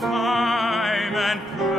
time and place.